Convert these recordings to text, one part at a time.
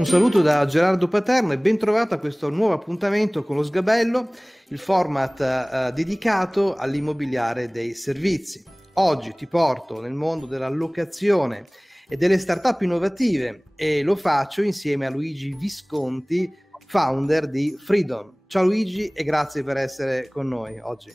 Un saluto da Gerardo Paterno e ben trovato a questo nuovo appuntamento con lo Sgabello, il format eh, dedicato all'immobiliare dei servizi. Oggi ti porto nel mondo della locazione e delle start-up innovative e lo faccio insieme a Luigi Visconti, founder di Freedom. Ciao Luigi e grazie per essere con noi oggi.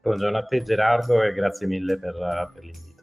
Buongiorno a te Gerardo e grazie mille per, per l'invito.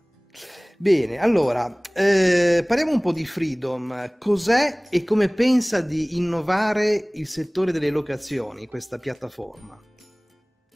Bene, allora eh, parliamo un po' di Freedom. Cos'è e come pensa di innovare il settore delle locazioni, questa piattaforma?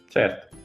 Certo.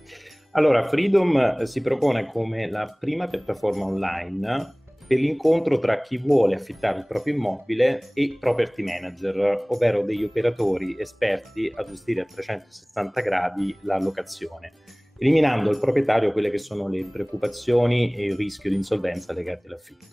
Allora, Freedom eh, si propone come la prima piattaforma online per l'incontro tra chi vuole affittare il proprio immobile e property manager, ovvero degli operatori esperti a gestire a 360 gradi la locazione eliminando al proprietario quelle che sono le preoccupazioni e il rischio di insolvenza legati all'affitto.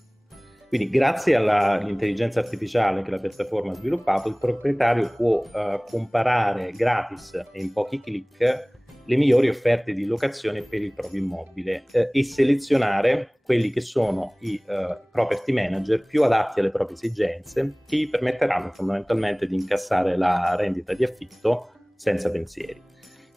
Quindi grazie all'intelligenza artificiale che la piattaforma ha sviluppato, il proprietario può uh, comparare gratis e in pochi clic le migliori offerte di locazione per il proprio immobile eh, e selezionare quelli che sono i uh, property manager più adatti alle proprie esigenze che gli permetteranno fondamentalmente di incassare la rendita di affitto senza pensieri.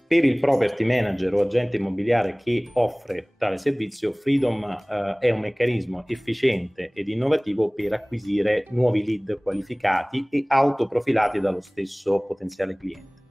Per il property manager o agente immobiliare che offre tale servizio, Freedom eh, è un meccanismo efficiente ed innovativo per acquisire nuovi lead qualificati e autoprofilati dallo stesso potenziale cliente.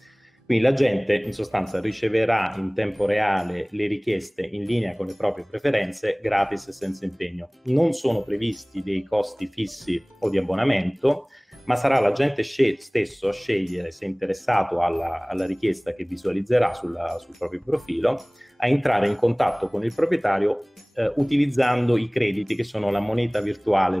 Quindi l'agente in sostanza riceverà in tempo reale le richieste in linea con le proprie preferenze gratis e senza impegno. Non sono previsti dei costi fissi o di abbonamento, ma sarà l'agente scel- stesso a scegliere se interessato alla, alla richiesta che visualizzerà sulla, sul proprio profilo, a entrare in contatto con il proprietario eh, utilizzando i crediti che sono la moneta virtuale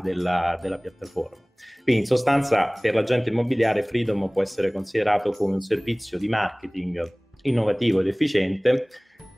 della, della piattaforma. Quindi in sostanza per l'agente immobiliare Freedom può essere considerato come un servizio di marketing innovativo ed efficiente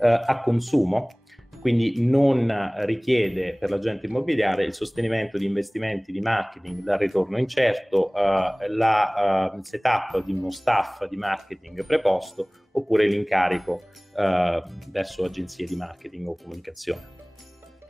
eh, a consumo quindi non richiede per l'agente immobiliare il sostenimento di investimenti di marketing dal ritorno incerto, eh, la, uh, il setup di uno staff di marketing preposto oppure l'incarico eh, verso agenzie di marketing o comunicazione.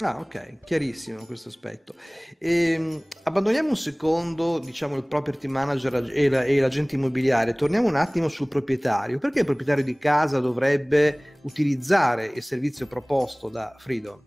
Ah, ok, chiarissimo questo aspetto. E, ehm, abbandoniamo un secondo, diciamo, il property manager e, la, e, l'agente immobiliare, torniamo un attimo sul proprietario. Perché il proprietario di casa dovrebbe utilizzare il servizio proposto da Freedom?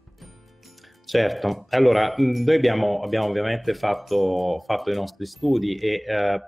Certo, allora noi abbiamo, abbiamo ovviamente fatto, fatto, i nostri studi e eh,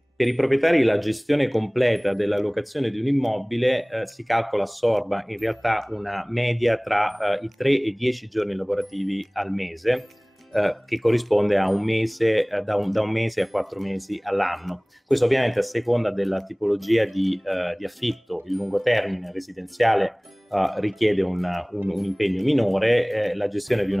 per i proprietari la gestione completa della locazione di un immobile eh, si calcola assorba in realtà una media tra eh, i 3 e i 10 giorni lavorativi al mese, eh, che corrisponde a un mese, eh, da un, da, un, mese a quattro mesi all'anno. Questo ovviamente a seconda della tipologia di, eh, di affitto, il lungo termine residenziale Uh, richiede una, un, un, impegno minore, eh, la gestione di un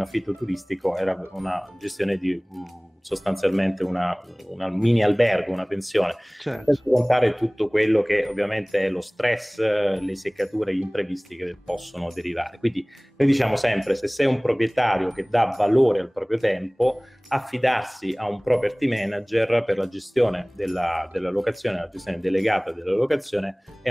affitto turistico era una gestione di um, sostanzialmente una, una, mini albergo, una pensione, certo. per contare tutto quello che ovviamente è lo stress, le seccature, gli imprevisti che possono derivare. Quindi noi diciamo sempre, se sei un proprietario che dà valore al proprio tempo, affidarsi a un property manager per la gestione della, della locazione, la gestione delegata della locazione, è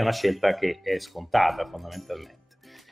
una scelta che è scontata fondamentalmente.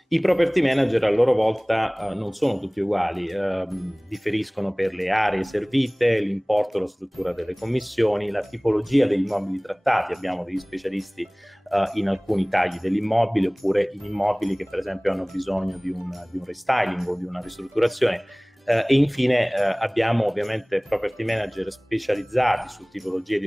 I property manager a loro volta uh, non sono tutti uguali, uh, differiscono per le aree servite, l'importo, la struttura delle commissioni, la tipologia degli immobili trattati, abbiamo degli specialisti uh, in alcuni tagli dell'immobile oppure in immobili che per esempio hanno bisogno di un, di un restyling o di una ristrutturazione. eh, e infine eh, abbiamo ovviamente property manager specializzati su tipologie di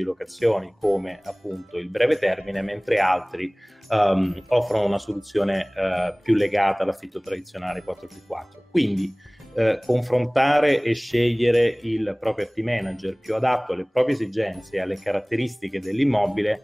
locazioni come appunto il breve termine, mentre altri um, offrono una soluzione eh, più legata all'affitto tradizionale 4x4. Quindi eh, confrontare e scegliere il property manager più adatto alle proprie esigenze e alle caratteristiche dell'immobile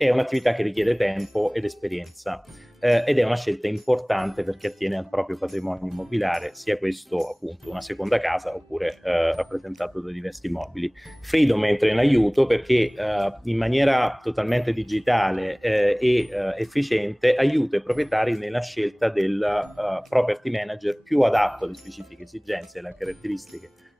è un'attività che richiede tempo ed esperienza eh, ed è una scelta importante perché attiene al proprio patrimonio immobiliare, sia questo appunto una seconda casa oppure eh, rappresentato da diversi immobili. Freedom entra in aiuto perché eh, in maniera totalmente digitale eh, e eh, efficiente aiuta i proprietari nella scelta del uh, property manager più adatto alle specifiche esigenze e alle caratteristiche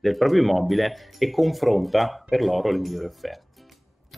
del proprio immobile e confronta per loro le migliori offerte.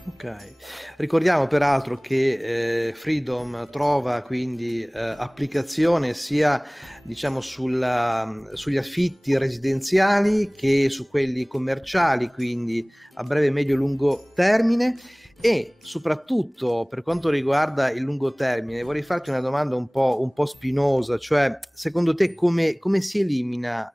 Ok, ricordiamo peraltro che eh, Freedom trova quindi eh, applicazione sia diciamo sulla, sugli affitti residenziali che su quelli commerciali, quindi a breve, medio e lungo termine e soprattutto per quanto riguarda il lungo termine vorrei farti una domanda un po', un po spinosa, cioè secondo te come, come, si elimina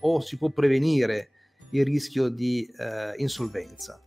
o si può prevenire il rischio di eh, insolvenza?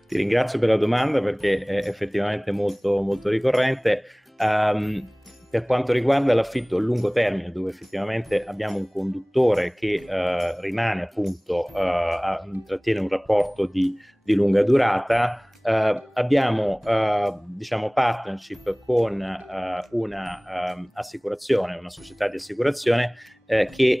Ti ringrazio per la domanda perché è effettivamente molto, molto ricorrente. Um, per quanto riguarda l'affitto a lungo termine, dove effettivamente abbiamo un conduttore che uh, rimane appunto, uh, intrattiene un rapporto di, di lunga durata, Uh, abbiamo uh, diciamo partnership con uh, una um, assicurazione, una società di assicurazione che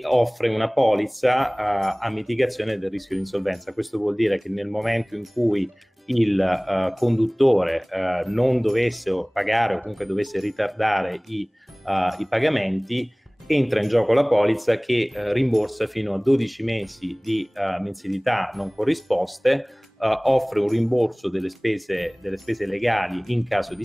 offre una polizza a mitigazione del rischio di insolvenza. Questo vuol dire che nel momento in cui il uh, conduttore uh, non dovesse pagare o comunque dovesse ritardare i, uh, i pagamenti, entra in gioco la polizza che rimborsa fino a 12 mesi di mensilità non corrisposte, offre un rimborso delle spese, delle spese, legali in caso di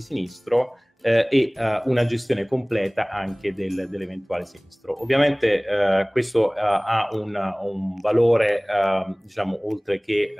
sinistro e una gestione completa anche del, dell'eventuale sinistro. Ovviamente questo ha un, un valore, diciamo, oltre che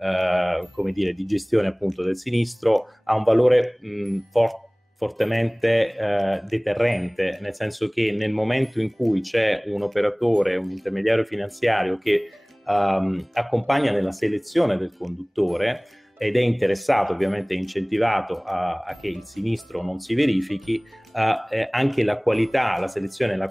eh, come dire, di gestione appunto del sinistro ha un valore mh, for- fortemente eh, deterrente, nel senso che nel momento in cui c'è un operatore, un intermediario finanziario che um, accompagna nella selezione del conduttore ed è interessato, ovviamente incentivato a, a che il sinistro non si verifichi, uh, eh, anche la qualità, la selezione e la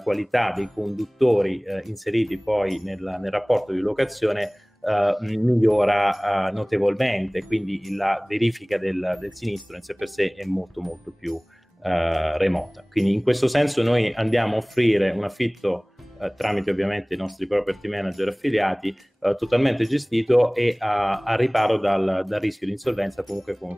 qualità dei conduttori eh, inseriti poi nel, nel rapporto di locazione uh, migliora uh, notevolmente, quindi la verifica del, del, sinistro in sé per sé è molto molto più uh, remota. Quindi in questo senso noi andiamo a offrire un affitto eh, tramite ovviamente i nostri property manager affiliati, eh, totalmente gestito e a, a riparo dal, dal, rischio di insolvenza, comunque con un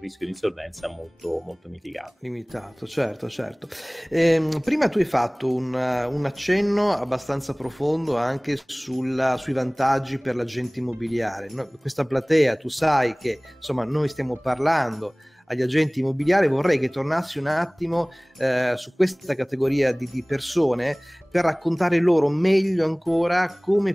rischio di insolvenza molto, molto mitigato. Limitato, certo, certo. Ehm, prima tu hai fatto un, un accenno abbastanza profondo anche sulla, sui vantaggi per l'agente immobiliare. No, questa platea, tu sai che insomma noi stiamo parlando agli agenti immobiliari, vorrei che tornassi un attimo eh, su questa categoria di, di, persone per raccontare loro meglio ancora come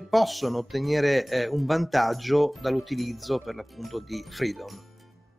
possono ottenere eh, un vantaggio dall'utilizzo per l'appunto di Freedom.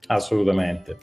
Assolutamente.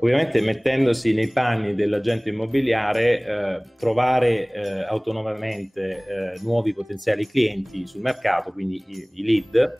Ovviamente mettendosi nei panni dell'agente immobiliare, eh, trovare eh, autonomamente eh, nuovi potenziali clienti sul mercato, quindi i, i lead,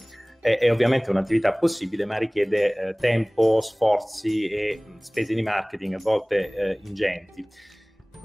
è, è ovviamente un'attività possibile, ma richiede eh, tempo, sforzi e spese di marketing a volte eh, ingenti.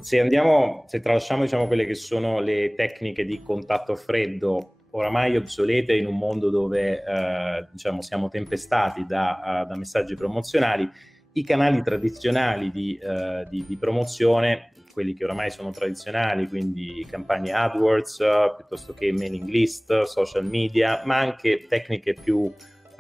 Se andiamo, se tralasciamo diciamo, quelle che sono le tecniche di contatto freddo, oramai obsolete in un mondo dove eh, diciamo, siamo tempestati da, da, messaggi promozionali, i canali tradizionali di, uh, di, di promozione quelli che oramai sono tradizionali, quindi campagne AdWords, piuttosto che mailing list, social media, ma anche tecniche più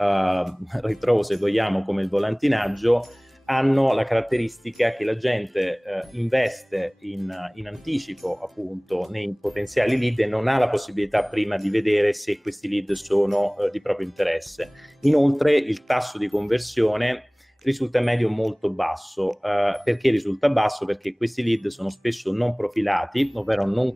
uh, retro, se vogliamo, come il volantinaggio, hanno la caratteristica che la gente uh, investe in, in, anticipo appunto nei potenziali lead e non ha la possibilità prima di vedere se questi lead sono uh, di proprio interesse. Inoltre il tasso di conversione risulta medio molto basso. Uh, perché risulta basso? Perché questi lead sono spesso non profilati, ovvero non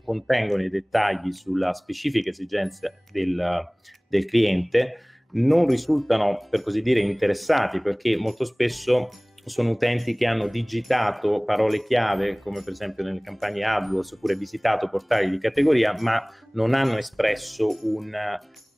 contengono i dettagli sulla specifica esigenza del, del cliente, non risultano, per così dire, interessati perché molto spesso sono utenti che hanno digitato parole chiave, come per esempio nelle campagne AdWords, oppure visitato portali di categoria, ma non hanno espresso un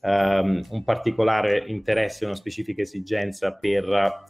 um, un particolare interesse, una specifica esigenza per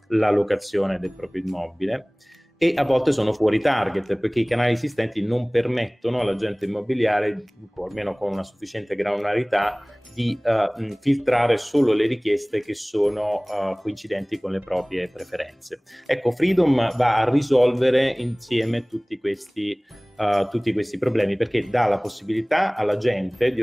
la locazione del proprio immobile e a volte sono fuori target perché i canali esistenti non permettono all'agente immobiliare, almeno con una sufficiente granularità, di uh, filtrare solo le richieste che sono uh, coincidenti con le proprie preferenze. Ecco, Freedom va a risolvere insieme tutti questi, uh, tutti questi problemi perché dà la possibilità alla gente di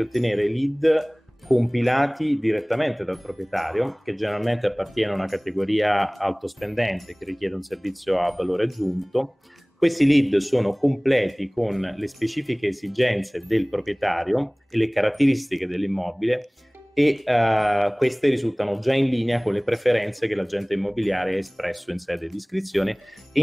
ottenere lead compilati direttamente dal proprietario, che generalmente appartiene a una categoria alto spendente che richiede un servizio a valore aggiunto. Questi lead sono completi con le specifiche esigenze del proprietario e le caratteristiche dell'immobile e uh, queste risultano già in linea con le preferenze che l'agente immobiliare ha espresso in sede di iscrizione e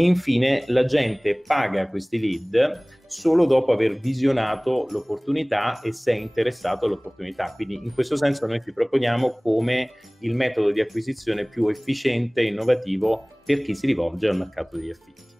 infine l'agente paga questi lead solo dopo aver visionato l'opportunità e se è interessato all'opportunità. Quindi in questo senso noi ci proponiamo come il metodo di acquisizione più efficiente e innovativo per chi si rivolge al mercato degli affitti.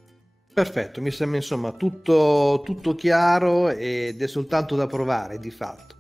Perfetto, mi sembra insomma tutto, tutto chiaro ed è soltanto da provare di fatto.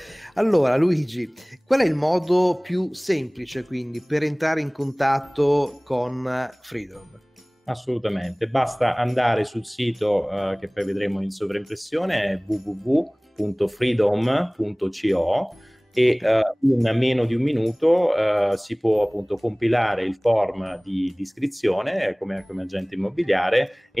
Allora, Luigi, qual è il modo più semplice quindi per entrare in contatto con Freedom? Assolutamente, basta andare sul sito uh, che poi vedremo in sovraimpressione, www.freedom.co e uh, in meno di un minuto uh, si può appunto compilare il form di, di iscrizione come, come, agente immobiliare e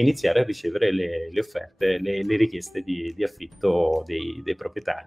iniziare a ricevere le, le offerte, le, le richieste di, di affitto dei, dei proprietari.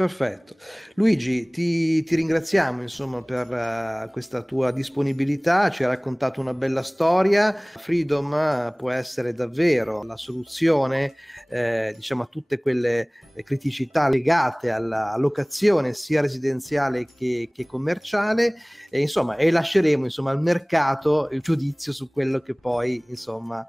Perfetto. Luigi, ti, ti ringraziamo insomma per uh, questa tua disponibilità, ci hai raccontato una bella storia. Freedom uh, può essere davvero la soluzione eh, diciamo, a tutte quelle criticità legate alla locazione sia residenziale che, che commerciale e insomma e lasceremo insomma al mercato il giudizio su quello che poi insomma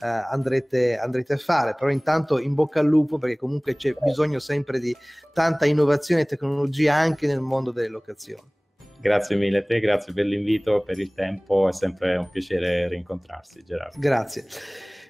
eh, andrete, andrete a fare. Però intanto in bocca al lupo perché comunque c'è bisogno sempre di tanta innovazione e tecnologia anche nel mondo delle locazioni. Grazie mille a te, grazie per l'invito, per il tempo, è sempre un piacere rincontrarsi Gerardo. Grazie.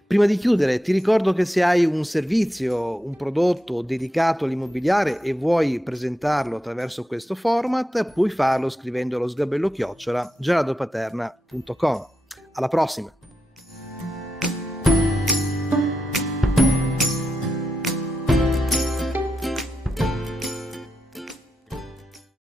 Prima di chiudere, ti ricordo che se hai un servizio, un prodotto dedicato all'immobiliare e vuoi presentarlo attraverso questo format, puoi farlo scrivendo allo sgabello chiocciola gerardopaterna.com. Alla prossima!